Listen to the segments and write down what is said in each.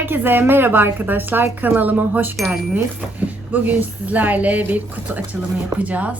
Herkese merhaba arkadaşlar. Kanalıma hoş geldiniz. Bugün sizlerle bir kutu açılımı yapacağız.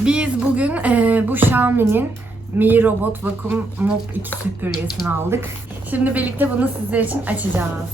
Biz bugün e, bu Xiaomi'nin Mi Robot Vacuum Mop 2 süpürgesini aldık. Şimdi birlikte bunu sizler için açacağız.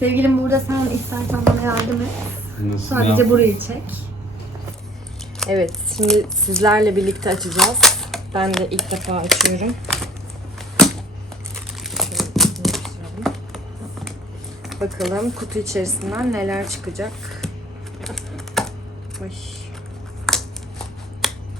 Sevgilim burada sen istersen bana yardım et. Nasıl Sadece ya? burayı çek. Evet, şimdi sizlerle birlikte açacağız. Ben de ilk defa açıyorum. Bakalım kutu içerisinden neler çıkacak. Ay.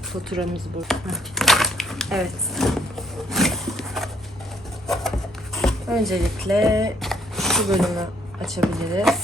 Faturamız burada. Evet. Öncelikle şu bölümü açabiliriz.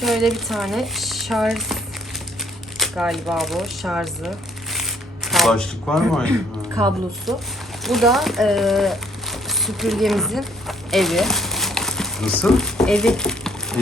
Şöyle bir tane şarj galiba bu şarjı Başlık var mı aynı? Kablosu. Bu da e, süpürgemizin evi. Nasıl? Evi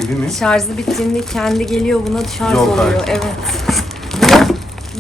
Evi mi? şarjı bittiğinde kendi geliyor buna şarj Yok oluyor. artık. Evet.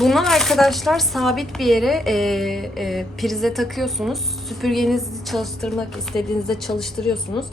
Bunu, bunu arkadaşlar sabit bir yere e, e, prize takıyorsunuz. Süpürgenizi çalıştırmak istediğinizde çalıştırıyorsunuz.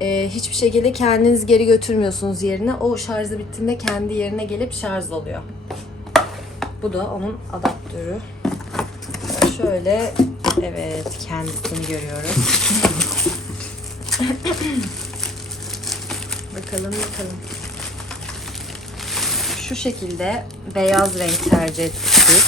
E, hiçbir şekilde kendiniz geri götürmüyorsunuz yerine. O şarjı bittiğinde kendi yerine gelip şarj oluyor. Bu da onun adaptörü. Şöyle evet kendisini görüyoruz. bakalım bakalım. Şu şekilde beyaz renk tercih ettik.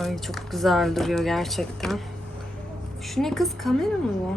Ay çok güzel duruyor gerçekten. Şu ne kız kamera mı bu?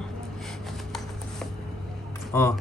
Aa,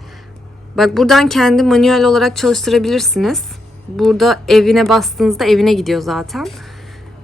Bak buradan kendi manuel olarak çalıştırabilirsiniz. Burada evine bastığınızda evine gidiyor zaten.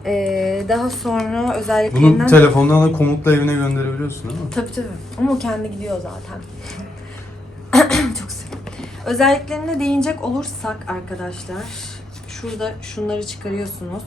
Ee, daha sonra bunu özelliklerinden... telefondan da komutla evine gönderebiliyorsun değil mi? Tabii tabii. Ama o kendi gidiyor zaten. Çok seviyorum. Özelliklerine değinecek olursak arkadaşlar. Şurada şunları çıkarıyorsunuz.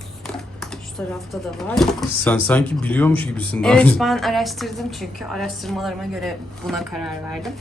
Şu tarafta da var. Sen sanki biliyormuş gibisin daha Evet önce. ben araştırdım çünkü. Araştırmalarıma göre buna karar verdim.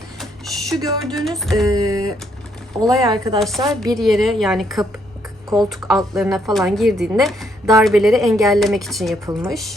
Şu gördüğünüz e, olay arkadaşlar bir yere yani kap, koltuk altlarına falan girdiğinde darbeleri engellemek için yapılmış.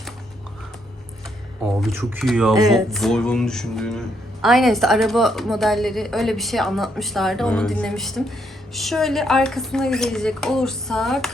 Abi çok iyi ya. Evet. Vo- Volvo'nun düşündüğünü. Aynen işte araba modelleri öyle bir şey anlatmışlardı. Onu Evet. dinlemiştim. Şöyle arkasına gelecek olursak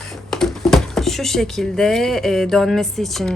şu şekilde e, dönmesi için e,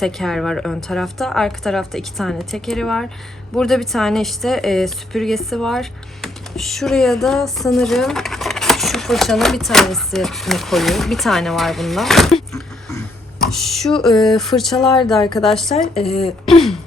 teker var ön tarafta. Arka tarafta iki tane tekeri var. Burada bir tane işte e, süpürgesi var. Şuraya da sanırım fırçanın bir tanesini koyuyor. Bir tane var bunda. Şu e, fırçalar da arkadaşlar e,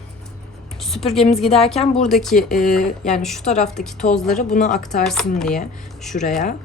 süpürgemiz giderken buradaki e, yani şu taraftaki tozları buna aktarsın diye şuraya.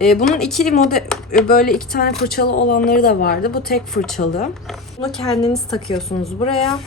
E, bunun ikili model e, böyle iki tane fırçalı olanları da vardı. Bu tek fırçalı. Bunu kendiniz takıyorsunuz buraya.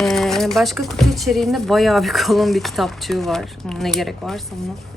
E, başka kutu içeriğinde bayağı bir kalın bir kitapçığı var. Ne gerek varsa buna.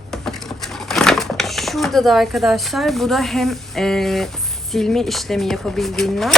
Şurada da arkadaşlar bu da hem e, silme işlemi yapabildiğinden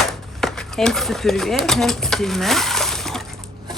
hem süpürge hem silme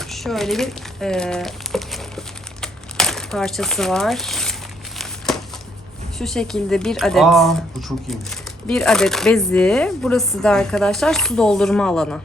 şöyle bir e, parçası var. Şu şekilde bir adet Aa, bu çok iyiymiş. bir adet bezi. Burası da arkadaşlar su doldurma alanı.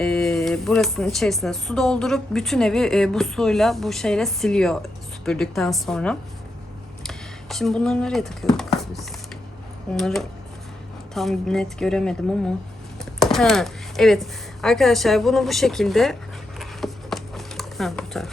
E, burasının içerisine su doldurup bütün evi e, bu suyla bu şeyle siliyor süpürdükten sonra. Şimdi bunları nereye takıyorduk kız biz? Onları tam net göremedim ama. Ha, evet. Arkadaşlar bunu bu şekilde Ha bu taraf.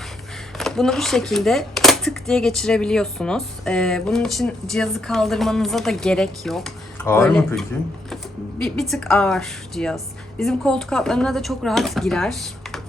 Bunu bu şekilde tık diye geçirebiliyorsunuz. Ee, bunun için cihazı kaldırmanıza da gerek yok. Ağır Böyle mı peki? Bir, bir tık ağır cihaz. Bizim koltuk altlarına da çok rahat girer.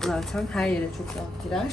Zaten her yere çok rahat girer.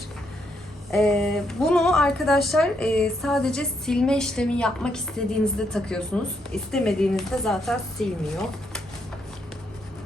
Ee, bunu arkadaşlar e, sadece silme işlemi yapmak istediğinizde takıyorsunuz. İstemediğinizde zaten silmiyor.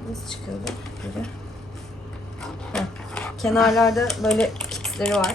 Nasıl çıkıyor bu? Böyle. Heh. Kenarlarda böyle kitleri var.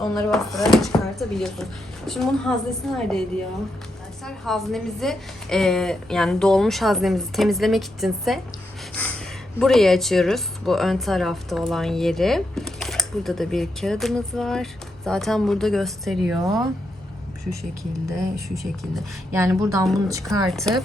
Onları bastırarak çıkartabiliyorsunuz. Şimdi bunun haznesi neredeydi ya? Arkadaşlar haznemizi e, yani dolmuş haznemizi temizlemek içinse burayı açıyoruz. Bu ön tarafta olan yeri. Burada da bir kağıdımız var. Zaten burada gösteriyor. Şu şekilde, şu şekilde. Yani buradan bunu çıkartıp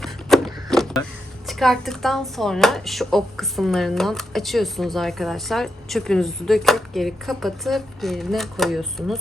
Çıkarttıktan sonra şu ok kısımlarından açıyorsunuz arkadaşlar. Çöpünüzü döküp geri kapatıp yerine koyuyorsunuz.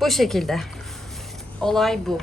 Bu şekilde. Olay bu.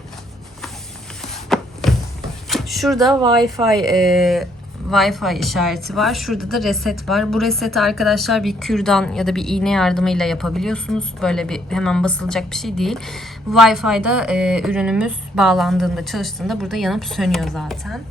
Şurada Wi-Fi e, Wi-Fi işareti var. Şurada da reset var. Bu reseti arkadaşlar bir kürdan ya da bir iğne yardımıyla yapabiliyorsunuz. Böyle bir hemen basılacak bir şey değil. Wi-Fi'da e, ürünümüz bağlandığında, çalıştığında burada yanıp sönüyor zaten.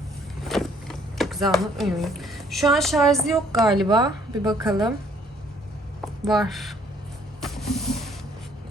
Çok güzel anlatmıyor? Şu an şarjı yok galiba. Bir bakalım. Var.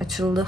Açıldı.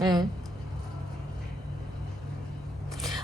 Evet.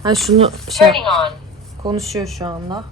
Ha şunu şey konuşuyor şu anda.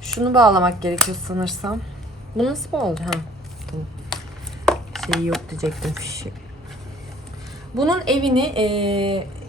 Şunu bağlamak gerekiyor sanırsam. Bu nasıl oldu ha? Tamam. Şey yok diyecektim fişi. Bunun evini e,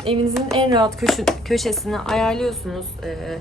evinizin en rahat köşe, köşesine ayarlıyorsunuz e,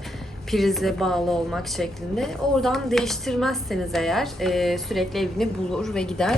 prize bağlı olmak şeklinde. Oradan değiştirmezseniz eğer e, sürekli evini bulur ve gider.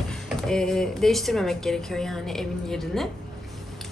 E, değiştirmemek gerekiyor yani evin yerini.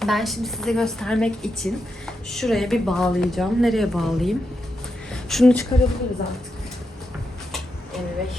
Ben şimdi size göstermek için şuraya bir bağlayacağım. Nereye bağlayayım? Şunu çıkarabiliriz artık. Emre Bey.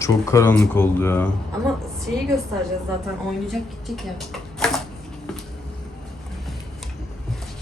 Çok karanlık oldu ya. Ama şeyi göstereceğiz zaten. Oynayacak gidecek ya.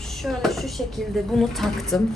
Şöyle şu şekilde bunu taktım.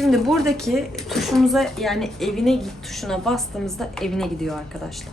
Şimdi buradaki tuşumuza yani evine git tuşuna bastığımızda evine gidiyor arkadaşlar.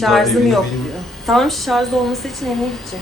Şarjım evine yok benim- diyor. Tamam şarjda olması için evine gidecek.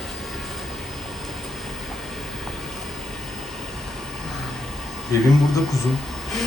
Evim burada kuzum.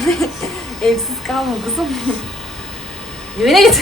Evsiz kalma kızım. Evine git.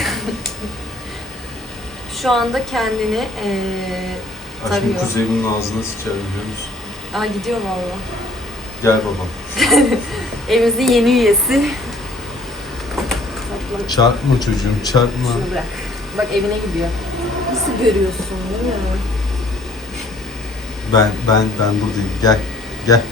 Şu anda kendini eee Aşkım Tarıyor. kuzey bunun ağzına sıçar biliyor musun? Aa gidiyor valla. Gel babam. Evimizin yeni üyesi. Tatlım. Çarpma çocuğum çarpma. Şunu bırak. Bak evine gidiyor. Nasıl görüyorsun değil mi? Ben ben ben buradayım. Gel. Gel.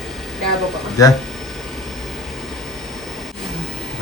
Gel babama. Gel.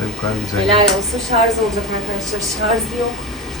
Ve bu kadar güzel. Helal olsun şarj olacak arkadaşlar. Şarjı yok.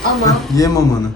Ama Ye mamanı.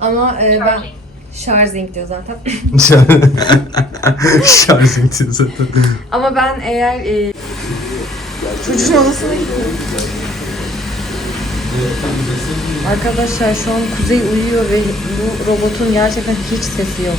ama e, ben. Şarjing diyor zaten. Şarj bitiyor zaten. Ama ben eğer e, çocuğun odasına gidiyorum. Arkadaşlar şu an Kuzey uyuyor ve bu robotun gerçekten hiç sesi yok.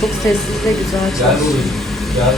Çok sessiz ve güzel çalışıyor. Gel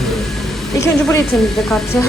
İlk önce burayı temizle Katya.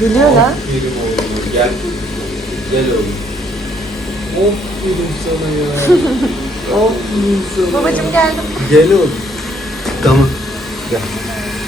Geliyor lan. Gel. Gel oğlum. Aferin sana ya. Babacım geldim. Gel oğlum. Tamam.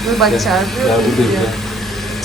Dur bak çarpıyor. Ya buradayım gidiyor.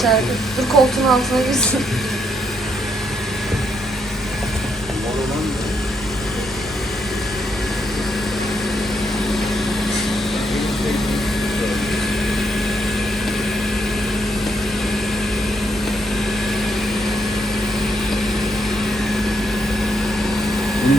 Çarpıyor. Dur koltuğun altına girsin.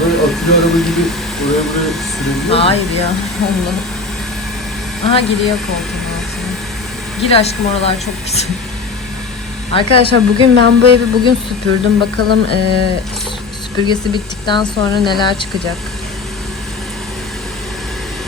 Böyle akülü araba gibi buraya buraya sürebiliyor? Hayır ya ondan. Aha giriyor koltuğun altına. Gir aşkım oralar çok pis. Arkadaşlar bugün ben bu evi bugün süpürdüm. Bakalım eee, süpürgesi bittikten sonra neler çıkacak.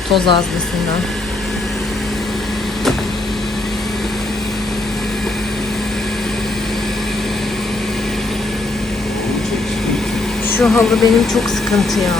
Toz azlesinden. Şu halı benim çok sıkıntı ya.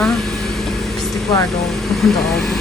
Ah, pislik vardı. Onu da aldım.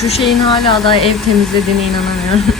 Şu şeyin hala da ev temizlediğine inanamıyorum.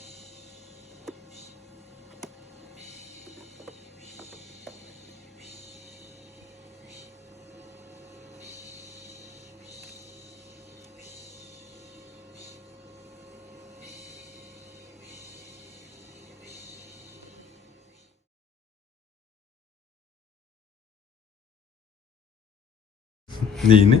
Neyini?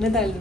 ne derler?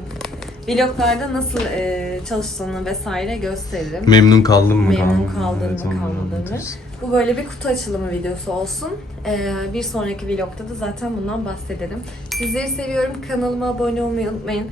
Vloglarda nasıl e, çalıştığını vesaire gösteririm. Memnun kaldın mı? Memnun kaldın mı kalmadın mı? Bu böyle bir kutu açılımı videosu olsun. Ee, bir sonraki vlogda da zaten bundan bahsedelim. Sizleri seviyorum. Kanalıma abone olmayı unutmayın.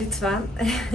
Lütfen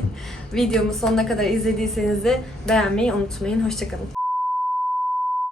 videomu sonuna kadar izlediyseniz de beğenmeyi unutmayın. Hoşçakalın.